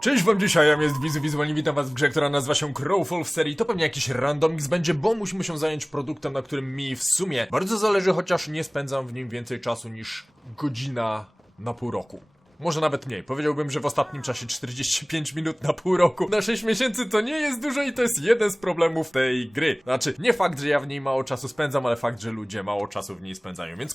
Cześć wam dzisiaj, ja jest Wizu Wizualnie, witam was w grze, która nazywa się Crowfall w serii. To pewnie jakiś randomix będzie, bo musimy się zająć produktem, na którym mi w sumie bardzo zależy, chociaż nie spędzam w nim więcej czasu niż godzina na pół roku. Może nawet mniej. Powiedziałbym, że w ostatnim czasie 45 minut na pół roku na 6 miesięcy to nie jest dużo i to jest jeden z problemów tej gry. Znaczy, nie fakt, że ja w niej mało czasu spędzam, ale fakt, że ludzie mało czasu w niej spędzają. Więc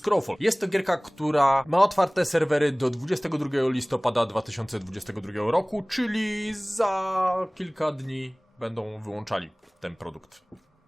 Crowfall jest to gierka, która ma otwarte serwery do 22 listopada 2022 roku, czyli za kilka dni będą wyłączali ten produkt.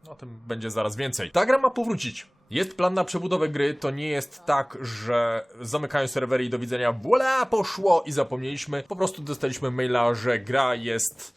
O tym będzie zaraz więcej. Ta gra ma powrócić. Jest plan na przebudowę gry, to nie jest tak, że zamykają serwery i do widzenia, voila, poszło i zapomnieliśmy. Po prostu dostaliśmy maila, że gra jest...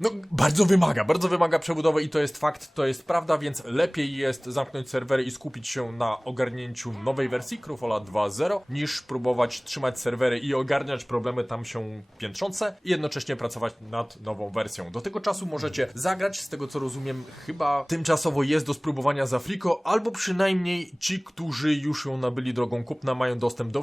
No, bardzo wymaga, bardzo wymaga przebudowy i to jest fakt, to jest prawda, więc lepiej jest zamknąć serwery i skupić się na ogarnięciu nowej wersji Crewfalla 2.0 niż próbować trzymać serwery i ogarniać problemy tam się piętrzące i jednocześnie pracować nad nową wersją. Do tego czasu możecie zagrać, z tego co rozumiem, chyba tymczasowo jest do spróbowania za Fliko, albo przynajmniej ci, którzy już ją nabyli drogą kupna, mają dostęp do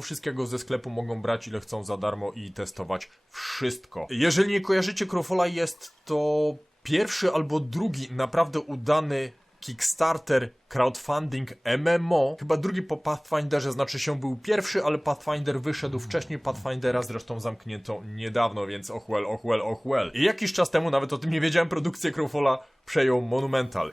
wszystkiego ze sklepu, mogą brać ile chcą za darmo i testować wszystko. Jeżeli nie kojarzycie Crowfalla, jest to pierwszy albo drugi naprawdę udany Kickstarter, crowdfunding, MMO. Chyba drugi po Pathfinderze, znaczy się był pierwszy, ale Pathfinder wyszedł wcześniej. Pathfindera zresztą zamknięto niedawno, więc och well, och well, och well. I jakiś czas temu, nawet o tym nie wiedziałem, produkcję Crowfalla przejął Monumental.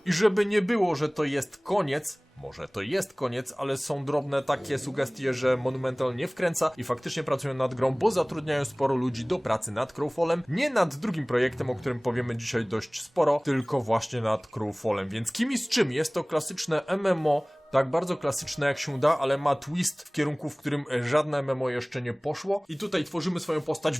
I żeby nie było, że to jest koniec, może to jest koniec, ale są drobne takie sugestie, że Monumental nie wkręca i faktycznie pracują nad grą, bo zatrudniają sporo ludzi do pracy nad Crowfallem. Nie nad drugim projektem, o którym powiemy dzisiaj dość sporo, tylko właśnie nad Crowfallem. Więc kim i z czym? Jest to klasyczne MMO, tak bardzo klasyczne jak się da, ale ma twist w kierunku, w którym żadne MMO jeszcze nie poszło. I tutaj tworzymy swoją postać,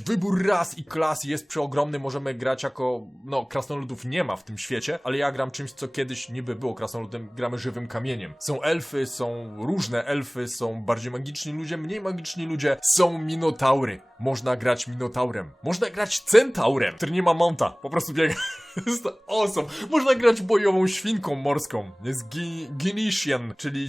wybór ras i klas jest przeogromny, możemy grać jako, no, krasnoludów nie ma w tym świecie, ale ja gram czymś, co kiedyś niby było krasnoludem, gramy żywym kamieniem. Są elfy, są różne elfy, są bardziej magiczni ludzie, mniej magiczni ludzie, są minotaury. Można grać minotaurem. Można grać centaurem, który nie ma monta, po prostu biega. Jest awesome. Można grać bojową świnką morską. Jest Gi Ginician, czyli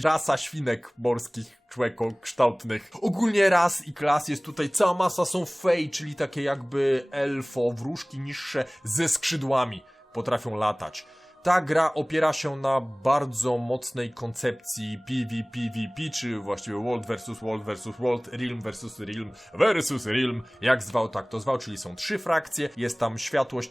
rasa świnek morskich człekokształtnych. Ogólnie ras i klas jest tutaj cała masa są fey, czyli takie jakby elfo, wróżki niższe ze skrzydłami. Potrafią latać. Ta gra opiera się na bardzo mocnej koncepcji PvPvP, czy właściwie World vs. World vs. World, Realm vs. Realm vs. Realm, jak zwał, tak to zwał, czyli są trzy frakcje, jest tam światłość,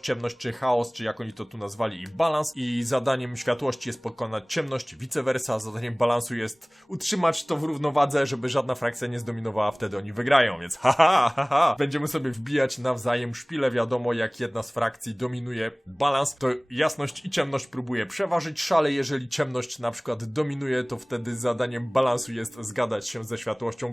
ciemność czy chaos, czy jak oni to tu nazwali, i balans i zadaniem światłości jest pokonać ciemność, vice versa, zadaniem balansu jest utrzymać to w równowadze, żeby żadna frakcja nie zdominowała, wtedy oni wygrają, więc haha, haha, będziemy sobie wbijać nawzajem szpile, wiadomo, jak jedna z frakcji dominuje balans, to jasność i ciemność próbuje przeważyć szale, jeżeli ciemność na przykład dominuje, to wtedy zadaniem balansu jest zgadać się ze światłością,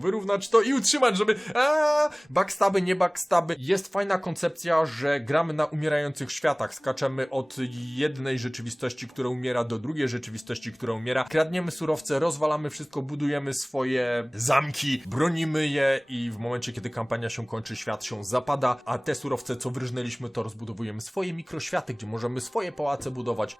wyrównać to i utrzymać, żeby aaa, backstaby, nie backstaby. Jest fajna koncepcja, że gramy na umierających światach, skaczemy od jednej rzeczywistości, która umiera, do drugiej rzeczywistości, która umiera, kradniemy surowce, rozwalamy wszystko, budujemy swoje zamki, bronimy je i w momencie, kiedy kampania się kończy, świat się zapada, a te surowce, co wyrżnęliśmy, to rozbudowujemy swoje mikroświaty, gdzie możemy swoje pałace budować,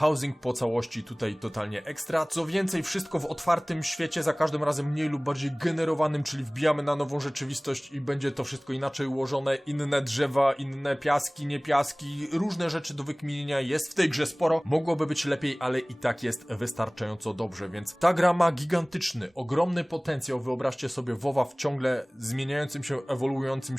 housing po całości tutaj totalnie ekstra. Co więcej, wszystko w otwartym świecie, za każdym razem mniej lub bardziej generowanym, czyli wbijamy na nową rzeczywistość i będzie to wszystko inaczej ułożone, inne drzewa, inne piaski, nie piaski, różne rzeczy do wykminienia jest w tej grze sporo. Mogłoby być lepiej, ale i tak jest wystarczająco dobrze, więc ta gra ma gigantyczny, ogromny potencjał. Wyobraźcie sobie WoWa w ciągle zmieniającym się, ewoluującym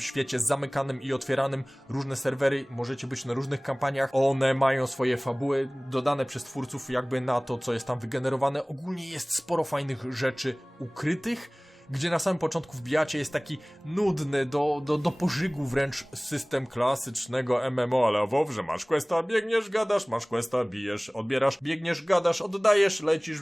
świecie, zamykanym i otwieranym. Różne serwery, możecie być na różnych kampaniach. One mają swoje fabuły dodane przez twórców jakby na to, co jest tam wygenerowane. Ogólnie jest sporo fajnych rzeczy ukrytych gdzie na samym początku wbijacie jest taki nudny, do, do, do pożygu wręcz system klasycznego MMO, ale WoW, że masz questa, biegniesz, gadasz, masz questa, bijesz, odbierasz, biegniesz, gadasz, oddajesz, lecisz,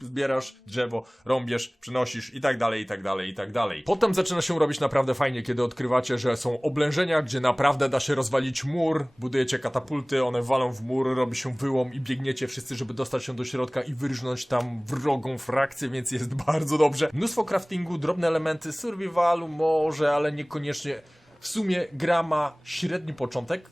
zbierasz drzewo, rąbiesz, przynosisz i tak dalej, i tak dalej, i tak dalej. Potem zaczyna się robić naprawdę fajnie, kiedy odkrywacie, że są oblężenia, gdzie naprawdę da się rozwalić mur, budujecie katapulty, one walą w mur, robi się wyłom i biegniecie wszyscy, żeby dostać się do środka i wyrżnąć tam wrogą frakcję, więc jest bardzo dobrze. Mnóstwo craftingu, drobne elementy survivalu może, ale niekoniecznie. W sumie gra ma średni początek,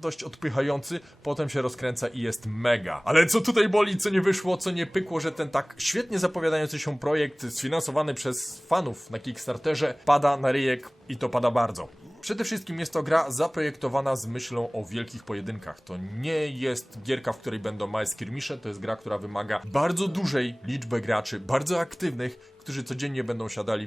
dość odpychający, potem się rozkręca i jest mega. Ale co tutaj boli, co nie wyszło, co nie pykło, że ten tak świetnie zapowiadający się projekt sfinansowany przez fanów na Kickstarterze pada na ryjek i to pada bardzo. Przede wszystkim jest to gra zaprojektowana z myślą o wielkich pojedynkach. To nie jest gierka, w której będą małe skirmisze, to jest gra, która wymaga bardzo dużej liczby graczy, bardzo aktywnych, którzy codziennie będą siadali,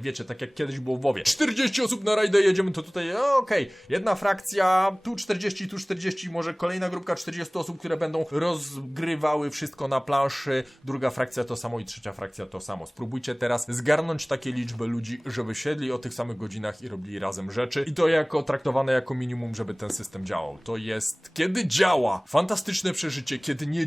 wiecie, tak jak kiedyś było w WoWie. 40 osób na rajdę jedziemy, to tutaj, o, okej, jedna frakcja, tu 40, tu 40, może kolejna grupka 40 osób, które będą rozgrywały wszystko na planszy, druga frakcja to samo i trzecia frakcja to samo. Spróbujcie teraz zgarnąć takie liczby ludzi, żeby siedli o tych samych godzinach i robili razem rzeczy i to jako traktowane jako minimum, żeby ten system działał. To jest, kiedy działa, fantastyczne przeżycie, kiedy nie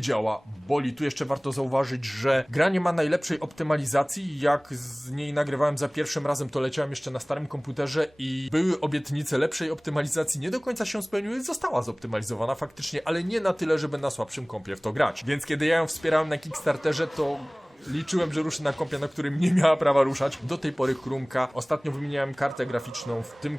działa, boli. Tu jeszcze warto zauważyć, że gra nie ma najlepszej optymalizacji, jak z niej nagrywałem za pierwszym razem, to leciałem jeszcze na starym komputerze i były obietnice lepszej optymalizacji, nie do końca się spełniły, została zoptymalizowana faktycznie, ale nie na tyle, żeby na słabszym kompie w to grać. Więc kiedy ja ją wspierałem na Kickstarterze, to Liczyłem, że ruszy na kompie, na którym nie miała prawa ruszać. Do tej pory chrumka. Ostatnio wymieniałem kartę graficzną w tym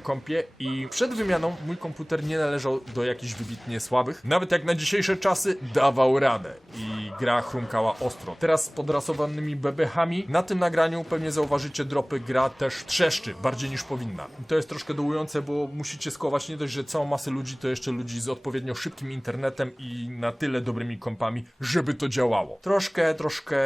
kompie i przed wymianą mój komputer nie należał do jakichś wybitnie słabych. Nawet jak na dzisiejsze czasy dawał radę i gra chrumkała ostro. Teraz z podrasowanymi bebechami na tym nagraniu pewnie zauważycie dropy gra też trzeszczy bardziej niż powinna. I to jest troszkę dołujące, bo musicie skować nie dość, że całą masę ludzi, to jeszcze ludzi z odpowiednio szybkim internetem i na tyle dobrymi kompami, żeby to działało. Troszkę, troszkę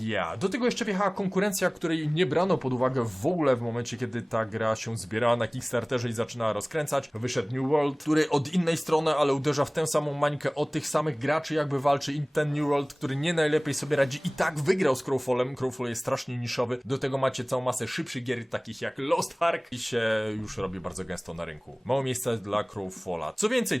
ja. Do tego jeszcze wjechała konkurencja, której nie brano pod uwagę w ogóle w momencie, kiedy ta gra się zbierała na Kickstarterze i zaczynała rozkręcać. Wyszedł New World, który od innej strony, ale uderza w tę samą mańkę od tych samych graczy, jakby walczy i ten New World, który nie najlepiej sobie radzi i tak wygrał z Crowfallem. Crowfall jest strasznie niszowy. Do tego macie całą masę szybszych gier, takich jak Lost Ark i się już robi bardzo gęsto na rynku. Mało miejsca dla Crowfalla. Co więcej,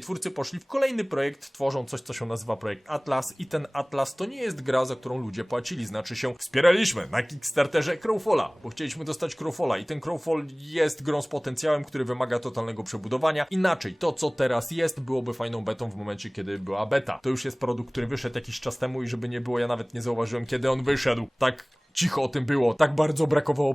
twórcy poszli w kolejny projekt, tworzą coś, co się nazywa projekt Atlas i ten Atlas to nie jest gra, za którą ludzie płacili, znaczy się wspieraliśmy na Kickstarterze Crowfalla, bo chcieliśmy dostać Crowfalla i ten Crowfall jest grą z potencjałem, który wymaga totalnego przebudowania. Inaczej, to co teraz jest, byłoby fajną betą w momencie, kiedy była beta. To już jest produkt, który wyszedł jakiś czas temu i żeby nie było, ja nawet nie zauważyłem, kiedy on wyszedł. Tak cicho o tym było. Tak bardzo brakowało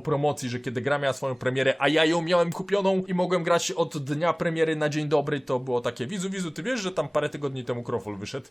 promocji, że kiedy gra miała swoją premierę, a ja ją miałem kupioną i mogłem grać od dnia premiery na dzień dobry, to było takie wizu, wizu, ty wiesz, że tam parę tygodni temu Crowfall wyszedł?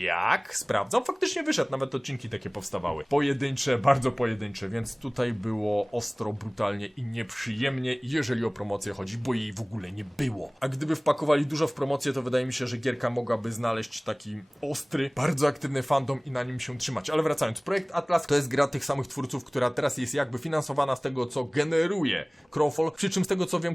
Jak? Sprawdzam. Faktycznie wyszedł, nawet odcinki takie powstawały. Pojedyncze, bardzo pojedyncze, więc tutaj było ostro, brutalnie i nieprzyjemnie, jeżeli o promocję chodzi, bo jej w ogóle nie było. A gdyby wpakowali dużo w promocję, to wydaje mi się, że gierka mogłaby znaleźć taki ostry, bardzo aktywny fandom i na nim się trzymać. Ale wracając, projekt Atlas to jest gra tych samych twórców, która teraz jest jakby finansowana z tego, co generuje Crowfall, przy czym z tego, co wiem,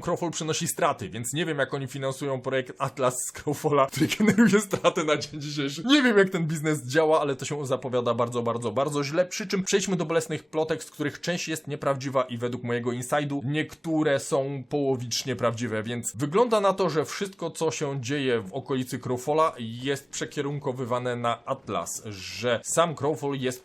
Crowfall przynosi straty, więc nie wiem, jak oni finansują projekt Atlas z Crowfalla, który generuje straty na dzień dzisiejszy. Nie wiem, jak ten biznes działa, ale to się zapowiada bardzo, bardzo, bardzo źle. Przy czym przejdźmy do bolesnych plotek, z których część jest nieprawdziwa i według mojego insidu niektóre są połowicznie prawdziwe, więc wygląda na to, że wszystko, co się dzieje w okolicy Crowfalla jest przekierunkowywane na Atlas, że sam Crowfall jest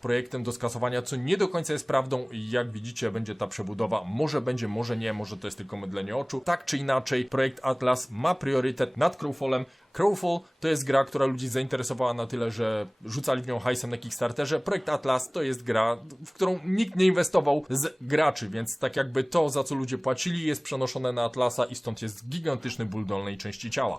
projektem do skasowania, co nie do końca jest prawdą i jak widzicie, będzie ta przebudowa. Może będzie, może nie, może to jest tylko mydlenie oczu. Tak czy inaczej, projekt Atlas ma priorytet nad Crowfallem, Crowfall to jest gra, która ludzi zainteresowała na tyle, że rzucali w nią hajsem na Kickstarterze. Projekt Atlas to jest gra, w którą nikt nie inwestował z graczy, więc tak jakby to, za co ludzie płacili, jest przenoszone na Atlasa i stąd jest gigantyczny ból dolnej części ciała.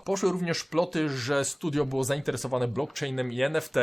Poszły również ploty, że studio było zainteresowane blockchainem i NFT,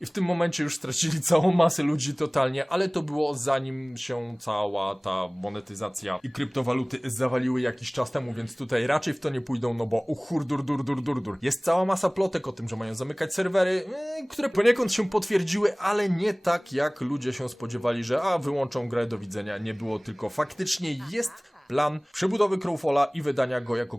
i w tym momencie już stracili całą masę ludzi totalnie, ale to było zanim się cała ta monetyzacja i kryptowaluty zawaliły jakiś czas temu, więc tutaj raczej w to nie pójdą, no bo uchur dur dur dur dur dur. Jest cała masa plotek o tym, że mają zamykać serwery, yy, które poniekąd się potwierdziły, ale nie tak jak ludzie się spodziewali, że a wyłączą grę do widzenia. Nie było tylko faktycznie jest plan przebudowy Crowfalla i wydania go jako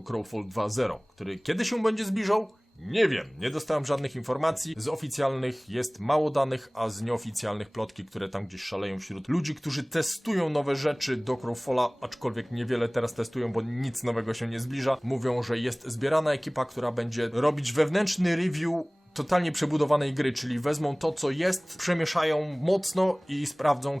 Crowfall 2.0, który kiedy się będzie zbliżał? Nie wiem, nie dostałem żadnych informacji. Z oficjalnych jest mało danych, a z nieoficjalnych plotki, które tam gdzieś szaleją wśród ludzi, którzy testują nowe rzeczy do Crowfalla, aczkolwiek niewiele teraz testują, bo nic nowego się nie zbliża. Mówią, że jest zbierana ekipa, która będzie robić wewnętrzny review totalnie przebudowanej gry, czyli wezmą to, co jest, przemieszają mocno i sprawdzą,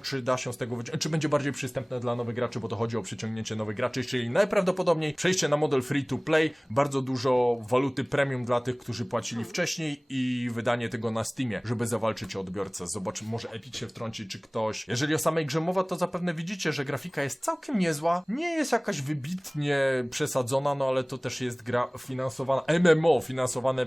czy da się z tego wyciągnąć, czy będzie bardziej przystępne dla nowych graczy, bo to chodzi o przyciągnięcie nowych graczy, czyli najprawdopodobniej przejście na model free to play, bardzo dużo waluty premium dla tych, którzy płacili wcześniej i wydanie tego na Steamie, żeby zawalczyć o odbiorcę. Zobaczymy, może Epic się wtrąci, czy ktoś. Jeżeli o samej grze mowa, to zapewne widzicie, że grafika jest całkiem niezła, nie jest jakaś wybitnie przesadzona, no ale to też jest gra finansowana, MMO finansowane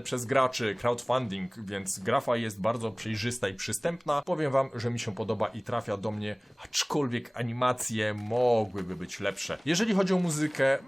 przez graczy, crowdfunding, więc grafa jest bardzo przejrzysta i przystępna. Powiem wam, że mi się podoba i trafia do mnie, aczkolwiek animacje mogłyby być lepsze. Jeżeli chodzi o muzykę,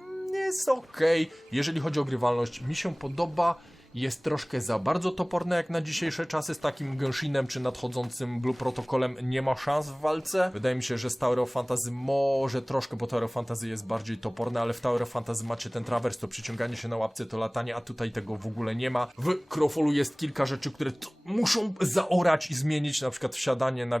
jest okej. Jeżeli chodzi o grywalność, mi się podoba. Jest troszkę za bardzo toporne jak na dzisiejsze czasy z takim Genshinem czy nadchodzącym Blue Protokolem nie ma szans w walce. Wydaje mi się, że z Tower of Fantasy może troszkę, bo Tower of Fantasy jest bardziej toporne, ale w Tower of Fantasy macie ten trawers, to przyciąganie się na łapce, to latanie, a tutaj tego w ogóle nie ma. W Crowfallu jest kilka rzeczy, które muszą zaorać i zmienić, na przykład wsiadanie na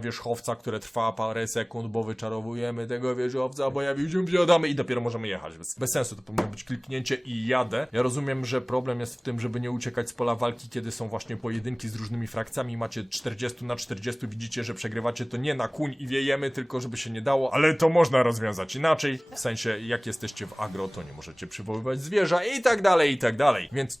wierzchowca, które trwa parę sekund, bo wyczarowujemy tego wieżowca, pojawił się, wsiadamy i dopiero możemy jechać. Bez, bez sensu, to powinno być kliknięcie i jadę. Ja rozumiem, że problem jest w tym, żeby nie uciekać z pola walki, kiedy są właśnie pojedynki z różnymi frakcjami, macie 40 na 40, widzicie, że przegrywacie to nie na kuń i wiejemy, tylko żeby się nie dało, ale to można rozwiązać inaczej, w sensie jak jesteście w agro, to nie możecie przywoływać zwierza i tak dalej, i tak dalej. Więc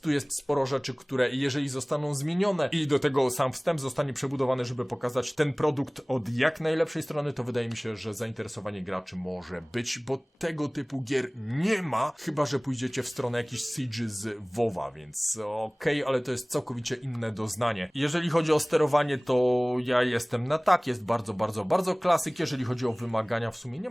tu jest sporo rzeczy, które jeżeli zostaną zmienione i do tego sam wstęp zostanie przebudowany, żeby pokazać ten produkt od jak najlepszej strony, to wydaje mi się, że zainteresowanie graczy może być, bo tego typu gier nie ma, chyba że pójdziecie w stronę jakichś siege z WoWa, więc okej, ale to jest całkowicie inne doznanie. Jeżeli chodzi o sterowanie, to ja jestem na tak, jest bardzo, bardzo, bardzo klasyk. Jeżeli chodzi o wymagania, w sumie nie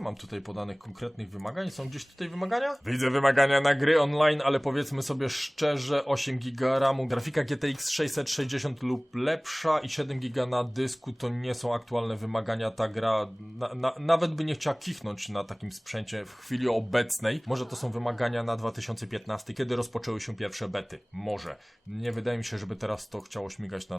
mam tutaj podanych konkretnych wymagań. Są gdzieś tutaj wymagania? Widzę wymagania na gry online, ale powiedzmy sobie szczerze, 8 GB RAMu, grafika GTX 660 lub lepsza i 7 GB na dysku to nie są aktualne wymagania. Ta gra na, na, nawet by nie chciała kichnąć na takim sprzęcie w chwili obecnej. Może to są wymagania na 2015, kiedy rozpoczęły się pierwsze bety. Może. Nie wydaje mi się, żeby teraz to chciało śmigać na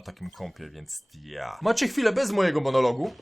takim kompie, więc ja. Macie chwilę bez mojego monologu?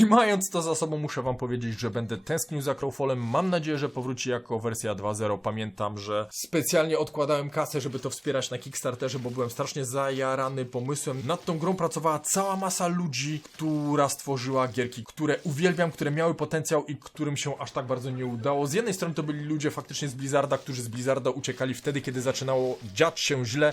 I mając to za sobą, muszę wam powiedzieć, że będę tęsknił za Crowfallem. Mam nadzieję, że powróci jako wersja 2.0. Pamiętam, że specjalnie odkładałem kasę, żeby to wspierać na Kickstarterze, bo byłem strasznie zajarany pomysłem. Nad tą grą pracowała cała masa ludzi, która stworzyła gierki, które uwielbiam, które miały potencjał i którym się aż tak bardzo nie udało. Z jednej strony to byli ludzie faktycznie z Blizzarda, którzy z Blizzarda uciekali wtedy, kiedy zaczynało dziać się źle,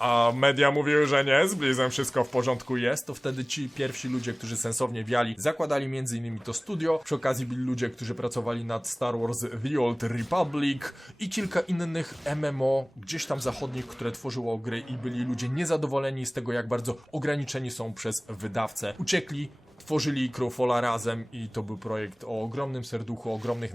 a media mówiły, że nie, z Blizzem wszystko w porządku jest, to wtedy ci pierwsi ludzie, którzy sensownie wiali, zakładali między innymi to studio. Przy okazji byli ludzie, którzy pracowali nad Star Wars The Old Republic i kilka innych MMO gdzieś tam zachodnich, które tworzyło gry i byli ludzie niezadowoleni z tego, jak bardzo ograniczeni są przez wydawcę. Uciekli, tworzyli Crowfalla razem i to był projekt o ogromnym serduchu, ogromnych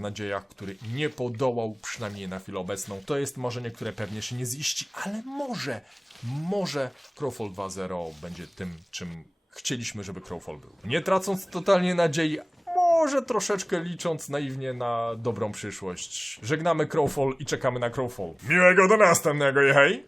nadziejach, który nie podołał przynajmniej na chwilę obecną. To jest marzenie, które pewnie się nie ziści, ale może, może Crowfall 2.0 będzie tym, czym chcieliśmy, żeby Crowfall był. Nie tracąc totalnie nadziei, może troszeczkę licząc naiwnie na dobrą przyszłość. Żegnamy Crowfall i czekamy na Crowfall. Miłego do następnego, hej!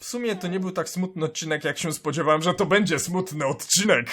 W sumie to nie był tak smutny odcinek, jak się spodziewałem, że to będzie smutny odcinek.